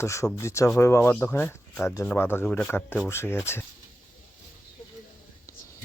তো সবজির চাপ হবে বাবার দোকানে তার জন্য বাঁধাকপিটা কাটতে বসে গেছে।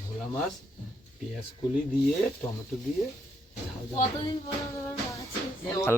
ভোলা মাছ পেঁয়াজ কলি দিয়ে টমেটো দিয়ে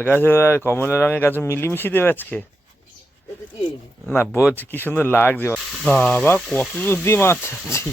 গাছ আর কমলা রঙের গাছ মিলিমিশি দেবে আজকে। না বলছি কি সুন্দর লাগছে। বাবা কত দূর দিয়ে মাছ ছাড়ছি।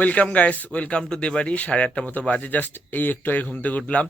ওয়েলকাম গাইস ওয়েলকাম টু দেবাড়ি সাড়ে আটটা মতো বাজে। জাস্ট এই একটু আগে ঘুম থেকে উঠলাম।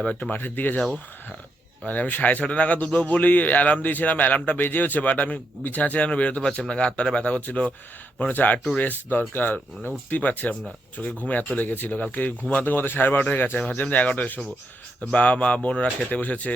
এবার একটু মাঠের দিকে যাব। মানে আমি সাড়ে ছটা নাগাদ উঠবো বলেই অ্যালার্ম দিয়েছিলাম অ্যালার্মটা বেজেওছে বাট আমি বিছানা ছেড়ে বেরোতে পারছিলাম না হাত তারা ব্যথা করছিল। মনে হচ্ছে আর একটু রেস্ট দরকার মানে উঠতেই পারছিলাম না। চোখে ঘুমে এত লেগেছিল, কালকে ঘুমাতে ঘুমাতে সাড়ে বারোটা হয়ে গেছে, আমি ভাবছিলাম যে এগারোটায় শোবো। বাবা মা, বোনরা খেতে বসেছে,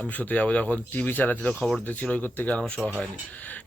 আমি শুতে যাব। যখন টিভি চালাচ্ছিল, খবর দিচ্ছিল, ওই করতে গেলে আমার শোয়া হয়নি।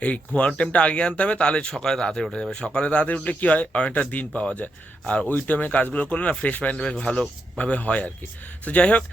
এই ঘুমানোর টাইমটা আগে আনতে হবে, তাহলে সকালে তাড়াতাড়ি উঠে যাবে। সকালে তাড়াতাড়ি উঠলে কী হয়? অনেকটা দিন পাওয়া যায়। আর ওই টাইমে কাজগুলো করলে না ফ্রেশ মাইন্ড বেশ ভালোভাবে হয় আর কি তো যাই হোক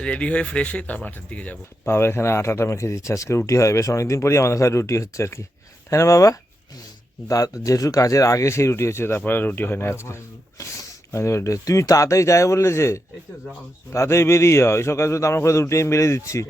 রেডি হয়ে ফ্রেশ হয়ে তার মাঠের দিকে যাব। বাবা এখানে আটাটা মেখে দিচ্ছে আজকে রুটি হয় বেশ অনেকদিন পরই আমাদের ঘরে রুটি হচ্ছে আর কি তাই না বাবা? দা- যেটুকু কাজের আগে সেই রুটি হচ্ছে তারপরে রুটি হয় না আজকে। আমি তুমি তাড়াতাড়ি যাই বললে যে। এই তো যাও তাড়াতাড়ি বেরিয়ে যাও এই সকাল তো আমরা করে রুটি আমি বেরিয়ে দিচ্ছি।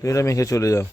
তুমি এটা মেখে চলে যাও।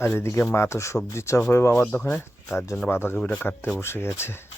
আর এদিকে মা তো সবজির চাপ হবে বাবার দোকানে তার জন্য বাঁধাকপিটা কাটতে বসে গেছে।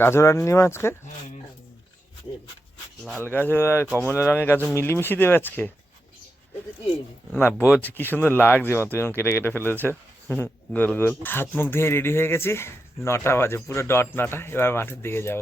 গাজর আননি মা আজকে? লাল গাজর আর কমলা রঙের গাজর মিলিমিশি দেবে আজকে? না বলছি কি সুন্দর লাগছে মা তুমি এরকম কেটে কেটে ফেলেছে। গোল গোল। হাত মুখ ধুয়ে রেডি হয়ে গেছি। নটা বাজে পুরো ডট নটা এবার মাঠের দিকে যাব।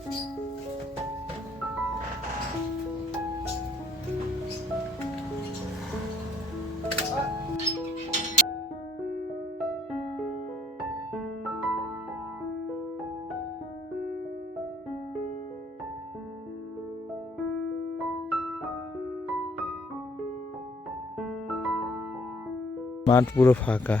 মাঠ পুরো ফাঁকা।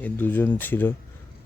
এই দুজন ছিল,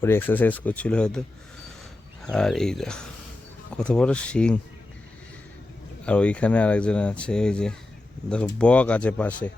ওর এক্সারসাইজ করছিল হয়তো। আর এই দেখ, কত বড় শিং। আর ওইখানে আরেকজন আছে, এই যে, দেখো, বক আছে পাশে।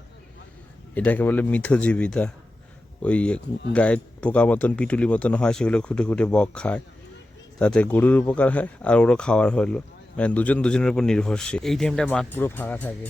এটাকে বলে মিথজীবিতা। ওই গায়ের পোকা মতন, পিটুলি মতন হয়, সেগুলো খুঁটে খুঁটে বক খায়। তাতে গরুর উপকার হয়, আর ওরও খাওয়ার হলো মানে দুজন দুজনের উপর নির্ভরশীল। এই টাইমটা মাঠ পুরো ফাঁকা থাকে।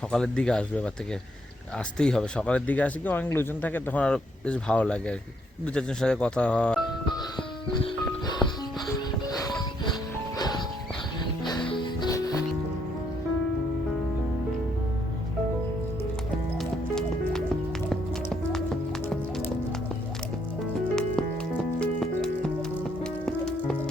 সকালের দিকে আসবে এবার থেকে। আসতেই হবে। সকালের দিকে আসে কি অনেক লোকজন থাকে, তখন আরও বেশ ভালো লাগে আর কি। দু চারজনের সাথে কথা হয়।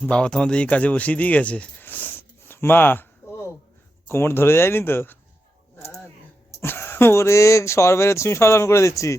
বাবা তোমাদের এই কাজে বসিয়ে দিয়ে গেছে। মা কোমর ধরে যায়নি তো? ওরে সর বেরো তুমি সর আমি করে দিচ্ছি।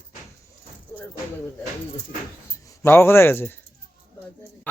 বাবা কোথায় গেছে?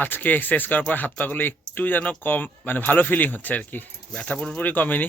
আজকে শেষ করার পর হাত পাগুলো একটু যেন কম মানে ভালো ফিলিং হচ্ছে আর কি। ব্যথা পুরোপুরি কমেনি।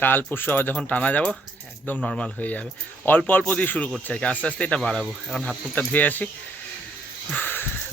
কাল পরশু আবার যখন টানা যাব একদম নর্মাল হয়ে যাবে। অল্প অল্প দিয়ে শুরু করছে আর কি। আস্তে আস্তে এটা বাড়াবো। এখন হাত মুখটা ধুয়ে আসি।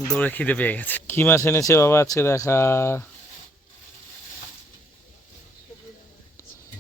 দৌড়ে খিদে পেয়ে গেছে। কি মাছ এনেছে বাবা আজকে দেখা?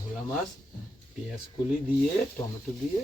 ভোলা মাছ পেঁয়াজ কলি দিয়ে টমেটো দিয়ে।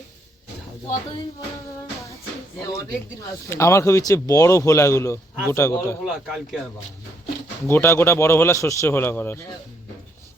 আমার খুব ইচ্ছে বড় ভোলাগুলো গোটা গোটা। ভোলা কালকে আর গোটা গোটা বড় ভোলা শস্য ভোলা করার।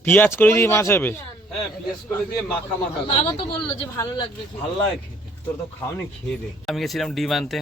পেঁয়াজ করে দিয়ে মাছ হবে? হ্যাঁ পেঁয়াজ কলি দিয়ে মাখা মাখা বাবা তো বলল যে ভালো লাগবে ভালো লাগে তোর তো খাওনি খেয়ে দে। আমি গেছিলাম ডিম আনতে।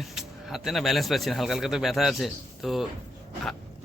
হাতে না ব্যালেন্স পাচ্ছি না হালকা হালকা তো ব্যথা আছে তো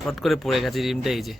ফট করে পড়ে গেছে ডিমটা এই যে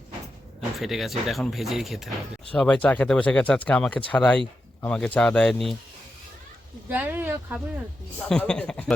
আমি ফেটে গেছে এটা এখন ভেজেই খেতে হবে। সবাই চা খেতে বসে গেছে আজকে আমাকে ছাড়াই আমাকে চা দেয়নি?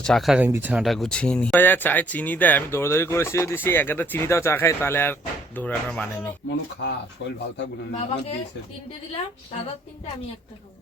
চা খা আমি বিছানাটা গুছিয়ে নি। চায় চিনি দেয় আমি দৌড়াদৌড়ি করেছি যদি সেই একাটা চিনি দাও চা খাই তাহলে আর দৌড়ানোর মানে নেই। মনু খা শরীর ভালো থাকবে না বাবাকে তিনটে দিলাম দাদার তিনটে আমি একটা খাব।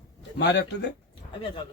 মার একটা দে। মার বাদ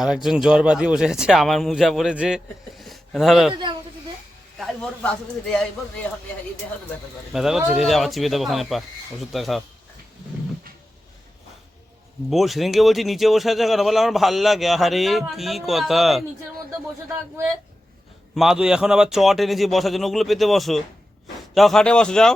আর একজন জ্বর বাঁধিয়ে বসে আছে আমার মুজা পরে যে ধরো। ব্যথা করছে রে যাওয়া চিপে দেবো ওখানে পা ওষুধটা খাও। বল সেদিনকে বলছি নিচে বসে আছে কেন? বলে আমার ভালো লাগে। আরে কি কথা? নিচের মধ্যে বসে থাকবে। মা তুই এখন আবার চট এনেছি বসার জন্য ওগুলো পেতে বসো। যাও খাটে বসো যাও।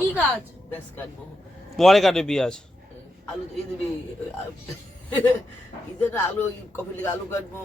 কি কাজ? কাটবো। পরে কাটে পেঁয়াজ। আলু ধুয়ে দিবি। কি আলু কফি লেগে আলু কাটবো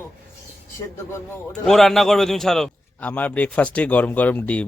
সেদ্ধ করব ও রান্না করবে তুমি ছাড়ো। আমার ব্রেকফাস্টে গরম গরম ডিম।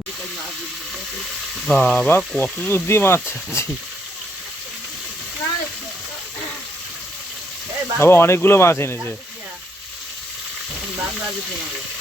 বাবা কত দূর দিয়ে মাছ ছাড়ছি। বাবা অনেকগুলো মাছ এনেছে।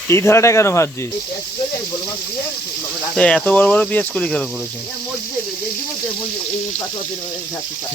এই থালাটা কেন ভাবছিস? তো এত বড় বড় পেঁয়াজ করি কেন করেছে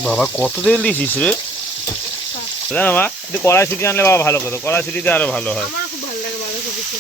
বাবা কত তেল দিয়েছিস রে? জানো মা একটু কড়াইশুটি আনলে বাবা ভালো কথা কড়াইশুটিতে আরও ভালো হয়। আমার খুব ভালো লাগে বাঁধাকপিতে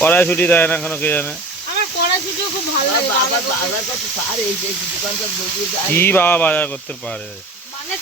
কড়াইশুটি দেয় না কেন কে জানে? আমার কড়াইশুটিও খুব ভালো লাগে বাবা বাবা কত পারে এই যে দোকানটা বসিয়ে যায় কি বাবা বাজার করতে পারে? মানে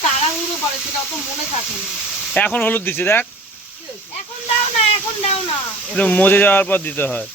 এখন হলুদ দিচ্ছে দেখ। একটু মজে যাওয়ার পর দিতে হয়।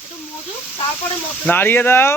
নাড়িয়ে দাও।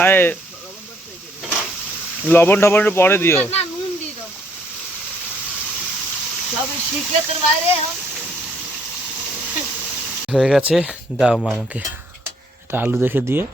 আরে লবণ টবণ একটু পরে দিও। হয়ে গেছে দাও মা আমাকে একটা আলু দেখে দিয়ে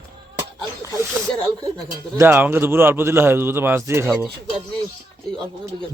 দাও আমাকে দুপুরে অল্প দিলে হয় দুপুরে মাছ দিয়ে খাব।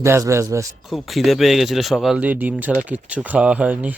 ব্যাস ব্যাস ব্যাস খুব খিদে পেয়ে গেছিল সকাল দিয়ে ডিম ছাড়া কিচ্ছু খাওয়া হয়নি।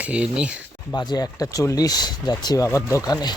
খেয়ে নি। বাজে একটা চল্লিশ যাচ্ছি বাবার দোকানে।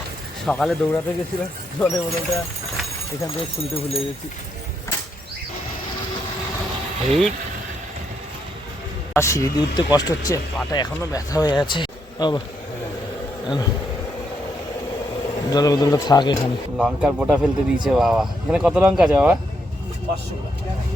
সকালে দৌড়াতে গেছিলাম জলের বোতলটা এখান থেকে খুলতে ভুলে গেছি। এই আর সিঁড়ি দিয়ে উঠতে কষ্ট হচ্ছে পাটা এখনও ব্যথা হয়ে আছে। বাবা। এনো। জলের বোতলটা থাক এখানে। লঙ্কার বোটা ফেলতে দিয়েছে বাবা। এখানে কত লঙ্কা আছে বাবা?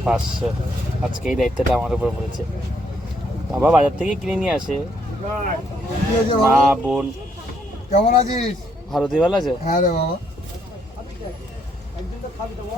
পাঁচশো। আজকে এই দায়িত্বটা আমার উপর পড়েছে। বাবা বাজার থেকে কিনে নিয়ে আসে। মা বোন। কেমন আছিস? ভারতী ভালো আছে? হ্যাঁ রে বাবা।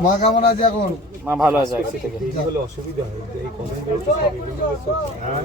মা কেমন আছে এখন? মা ভালো আছে আগের থেকে। হলে অসুবিধা হয় এই কমেন্টগুলো তো সব এলোমেলো চলছে। হ্যাঁ,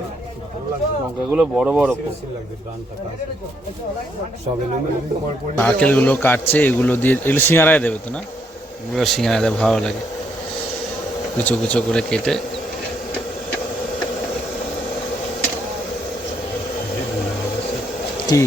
বড় বড়। সব এলোমেলো। নারকেলগুলো কাটছে এগুলো দিয়ে এগুলো সিঙ্গারায় দেবে তো না? এগুলো সিঙ্গারায় দেবে ভালো লাগে। কুচো কুচো করে কেটে। কি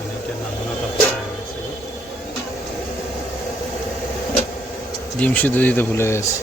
অনেকের নামনাটা পড়ে গেছে। ডিম সিদ্ধ দিতে ভুলে গেছে।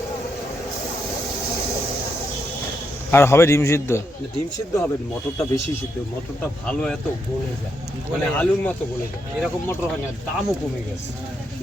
আর হবে ডিম সিদ্ধ? ডিম সিদ্ধ হবে মটরটা বেশি সিদ্ধ মটরটা ভালো এত গলে যায়। মানে আলুর মতো গলে যায়। এরকম মটর হয় না দামও কমে গেছে।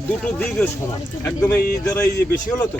দুটো দিকে সমান। একদম এই যারা এই যে বেশি হলো তো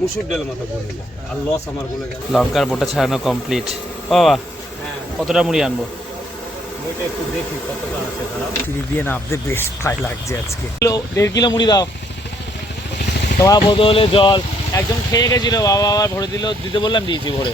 মুসুর ডাল মতো গলে যায়। আর লস আমার গলে গেল। লঙ্কার বোটা ছাড়ানো কমপ্লিট বাবা কতটা মুড়ি আনব? একটু দেখি কতটা আছে দাঁড়াও। দিয়ে নামতে বেশ ভয় লাগছে আজকে। কিলো দেড় কিলো মুড়ি দাও। তোমার বোতলে জল। একদম খেয়ে গেছিল, বাবা আবার ভরে দিল, দিতে বললাম দিয়েছি ভরে।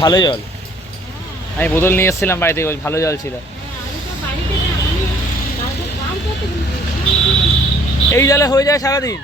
ভালো জল। আমি বোতল নিয়ে এসেছিলাম বাড়ি থেকে ভালো জল ছিল। এই জলে হয়ে যায় সারাদিন।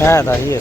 হ্যাঁ দাঁড়িয়ে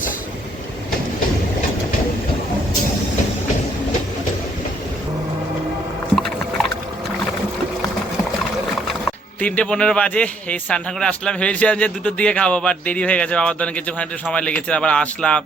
তিনটে পনেরো বাজে এই স্নান ঠান করে আসলাম ভেবেছিলাম যে দুটোর দিকে খাব বাট দেরি হয়ে গেছে। বাবার দোকানে কিছুক্ষণ একটু সময় লেগেছে আবার আসলাম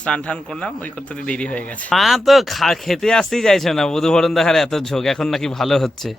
স্নান টান করলাম ওই করতে দেরি হয়ে গেছে। মা তো খা- খেতে আসতেই চাইছে না বুধু ভরণ দেখার এত ঝোঁক এখন নাকি ভালো হচ্ছে।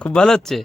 খুব ভালো হচ্ছে?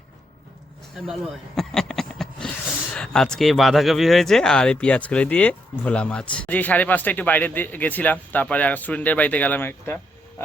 ভালো হয়। আজকে এই বাঁধাকপি হয়েছে আর এই পেঁয়াজ করে দিয়ে ভোলা মাছ। যে সাড়ে পাঁচটা একটু বাইরে গেছিলাম তারপরে স্টুডেন্টের বাড়িতে গেলাম একটা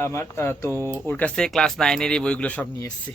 আমার তো ওর কাছ থেকে ক্লাস নাইনের এই বইগুলো সব নিয়ে এসেছি।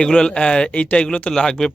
এগুলো এইটা এগুলো তো লাগবে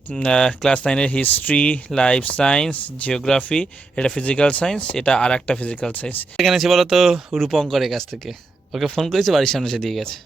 ক্লাস নাইনের হিস্ট্রি লাইফ সায়েন্স জিওগ্রাফি এটা ফিজিক্যাল সায়েন্স এটা আর একটা ফিজিক্যাল সায়েন্স এখানে এসে বলো তো রূপঙ্করের কাছ থেকে। ওকে ফোন করেছে বাড়ির সামনে সে দিয়ে গেছে।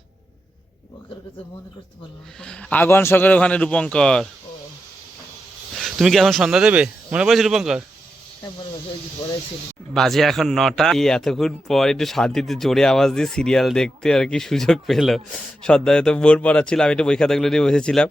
আগন সকের ওখানে রূপঙ্কর। তুমি কি এখন সন্ধ্যা দেবে? মনে পড়েছে রূপঙ্কর? বাজে এখন নটা। এই এতক্ষণ পর একটু শান্তিতে জোরে আওয়াজ দিয়ে সিরিয়াল দেখতে আর কি সুযোগ পেল। সন্ধ্যায় তো বোর পড়াচ্ছিল আমি একটু বই খাতাগুলো নিয়ে বসেছিলাম।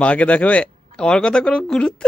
মাকে দেখো আমার কথা কোনো গুরুত্ব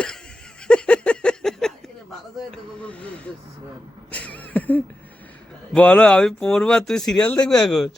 বলো, আমি পড়ব তুই সিরিয়াল দেখবে এখন?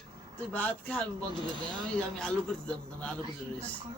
আমি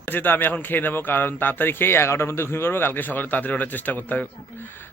আচ্ছা তো আমি এখন খেয়ে নেব, কারণ তাড়াতাড়ি খেয়ে এগারোটার মধ্যে ঘুমিয়ে পড়ব, কালকে সকালে তাড়াতাড়ি ওঠার চেষ্টা করতে হবে।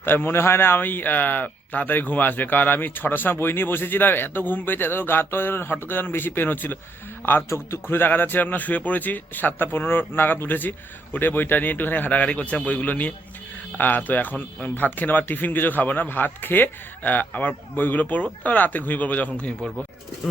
তাই মনে হয় না আমি তাড়াতাড়ি ঘুম আসবে, কারণ আমি ছটার সময় বই নিয়ে বসেছিলাম, এত ঘুম পেয়েছে, এত গাটা যেন হঠাৎ করে যেন বেশি পেন হচ্ছিল। আর চোখ তো খুলে দেখা যাচ্ছিলাম না, শুয়ে পড়েছি, সাতটা পনেরো নাগাদ উঠেছি, উঠে বইটা নিয়ে একটুখানি হাঁটাঘাটি করছিলাম বইগুলো নিয়ে। তো এখন ভাত খেয়ে নেওয়ার টিফিন কিছু খাব না। ভাত খেয়ে আবার বইগুলো পড়ব। তারপর রাতে ঘুমিয়ে পড়ব যখন ঘুমিয়ে পড়ব।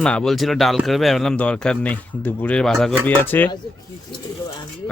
না বলছিল ডাল করবে আমি বললাম দরকার নেই। দুপুরের বাঁধাকপি আছে।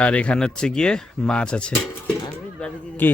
আর এখানে হচ্ছে গিয়ে মাছ আছে। কি?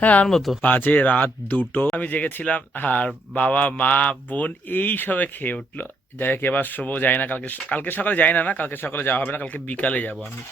হ্যাঁ আনব তো বাজে রাত দুটো। আমি জেগেছিলাম আর বাবা মা বোন এই সবে খেয়ে উঠল। যাই হোক এবার শোবো যাই না কালকে কালকে সকালে যাই না না কালকে সকালে যাওয়া হবে না কালকে বিকালে যাব আমি।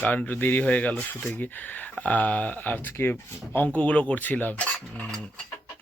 কারণ একটু দেরি হয়ে গেল শুতে গিয়ে। আজকে অঙ্কগুলো করছিলাম।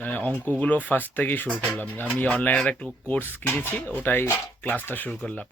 মানে অঙ্কগুলো ফার্স্ট থেকেই শুরু করলাম। আমি অনলাইনের একটা কোর্স কিনেছি, ওটাই ক্লাসটা শুরু করলাম।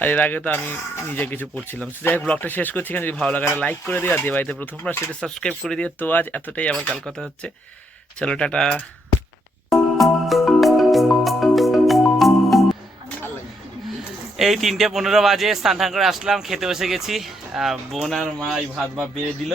আর এর আগে তো আমি নিজে কিছু পড়ছিলাম যাই ব্লগটা শেষ করছি। এখানে যদি ভালো লাগে লাইক করে দিও। আর দেবাইতে প্রথমবার সেটা সাবস্ক্রাইব করে দিও। তো আজ এতটাই। আবার কাল কথা হচ্ছে। চলো, টাটা। এই তিনটে পনেরো বাজে, স্নান টান করে আসলাম, খেতে বসে গেছি। বোন আর মা এই ভাত ভাত বেড়ে দিল।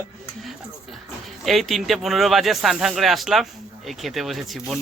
এই তিনটে পনেরো বাজে, স্নান টান করে আসলাম, এই খেতে বসেছি। বোন